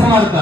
समर्थ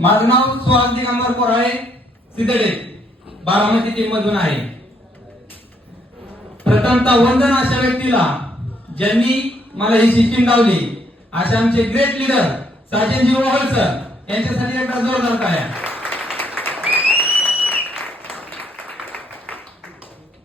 माझं नाव सुहास दिगंबर कोराळे सिदडे बारामती टीम मधून आहे. प्रथमतः वंदन अशा व्यक्तीला ज्यांनी मला ही सिस्टीम लावली. असे आमचे great leader Sajanji Ohal sir यांच्यासाठी एकदा जोरदार काय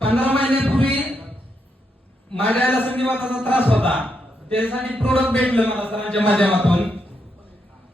पंधरा महिन्यापूर्वी माझ्या संधिवाताचा त्रास होता. त्यासाठी प्रोडक्ट भेटलं मला सरांच्या माध्यमातून.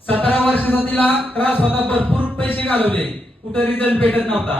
सतरा वर्षाचा तिला त्रास होता भरपूर पैसे घालवले. कुठे रिझल्ट भेटत नव्हता.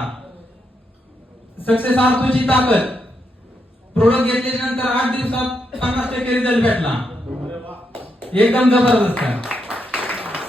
सक्सेस आर्थोची ताकद. प्रोडक्ट घेतल्याच्या नंतर आठ दिवसात पन्नास टक्के रिझल्ट भेटला. एकदम जबरदस्त.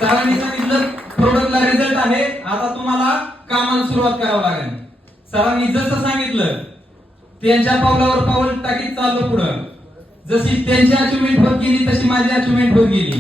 सरांनी सांगितलं प्रोडक्टला रिझल्ट आहे आता तुम्हाला कामाला सुरुवात करावं लागेल. सरांनी जसं सांगितलं त्यांच्या पावलावर पाऊल टाकीत चाललो पुढं. जशी त्यांची अचिव्हमेंट होत गेली तशी माझी अचिव्हमेंट होत गेली.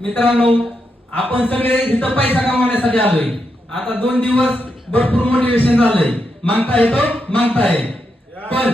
मित्रांनो आपण सगळे इथं पैसा कमावण्यासाठी आलोय. आता दोन दिवस भरपूर मोटिवेशन झालंय. मागता येतो मागता येईल पण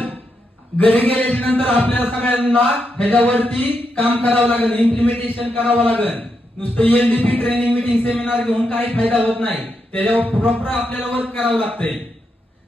घरी गेल्याच्यानंतर आपल्याला सगळ्यांना ह्याच्यावरती काम करावं लागेल इम्प्लिमेंटेशन करावं लागेल. नुसतं एलडीपी ट्रेनिंग मिटिंग सेमिनार घेऊन काही फायदा होत नाही. त्याच्यावर प्रॉपर आपल्याला वर्क करावं लागतंय.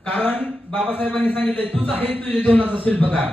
कारण बाबासाहेबांनी सांगितले तूच आहे तुझ्या जीवनाचा शिल्पकार.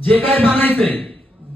जे काय बनायचंय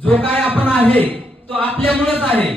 जो काय आपण आहे तो आपल्यामुळेच आहे.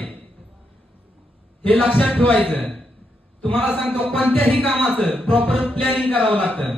हे लक्षात ठेवायचं. तुम्हाला सांगतो कोणत्याही कामाचं प्रॉपर प्लॅनिंग करावं लागतं.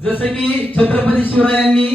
जसं की छत्रपती शिवरायांनी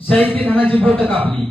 शाहिस्ती खानाची बोट कापली.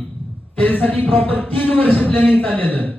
त्याच्यासाठी प्रॉपर तीन वर्ष प्लॅनिंग चाललेलं.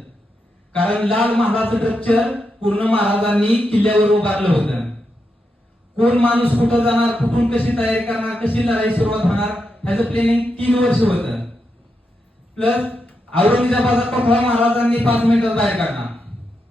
कारण लाल महालाचं स्ट्रक्चर पूर्ण महाराजांनी किल्ल्यावर उभारलं होतं. कोण माणूस कुठं जाणार कुठून कशी तयारी करणार कशी लढाई सुरुवात होणार ह्याचं प्लॅनिंग तीन वर्ष होतं. प्लस औरंगजेबाचा कोठा महाराजांनी पाच मिनिटात बाहेर काढणार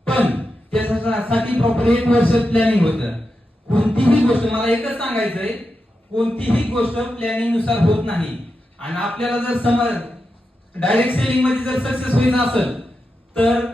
पण त्याच्यासाठी प्रॉपर एक वर्ष प्लॅनिंग होतं. कोणतीही गोष्ट मला एकच सांगायचंय कोणतीही गोष्ट प्लॅनिंगनुसार होत नाही. आणि आपल्याला जर समज डायरेक्ट सेलिंगमध्ये जर सक्सेस व्हायचं असेल तर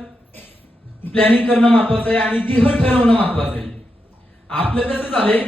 प्लॅनिंग करणं महत्वाचं आहे आणि दिह ठरवणं महत्वाचं आहे. आपलं कसं झालंय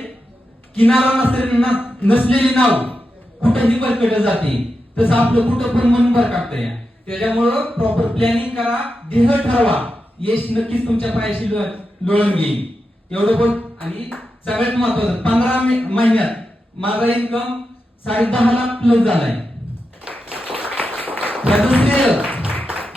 किनारा नसले नसलेले नसलेली नाव कुठंही बरकट जाते. तसं आपलं कुठं पण मन बरकाटतंय त्याच्यामुळं प्रॉपर प्लॅनिंग करा देह ठरवा. यश नक्कीच तुमच्या पायाशी लोळून घेईल. एवढं पण आणि सगळ्यात महत्वाचं पंधरा महिन्यात माझा इन्कम साडे दहा लाख प्लस झालाय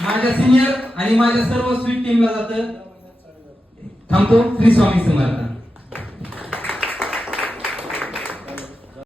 माझ्या सिनियर आणि माझ्या सर्व स्वीट टीमला जात. थांबतो श्री स्वामी समर्थ.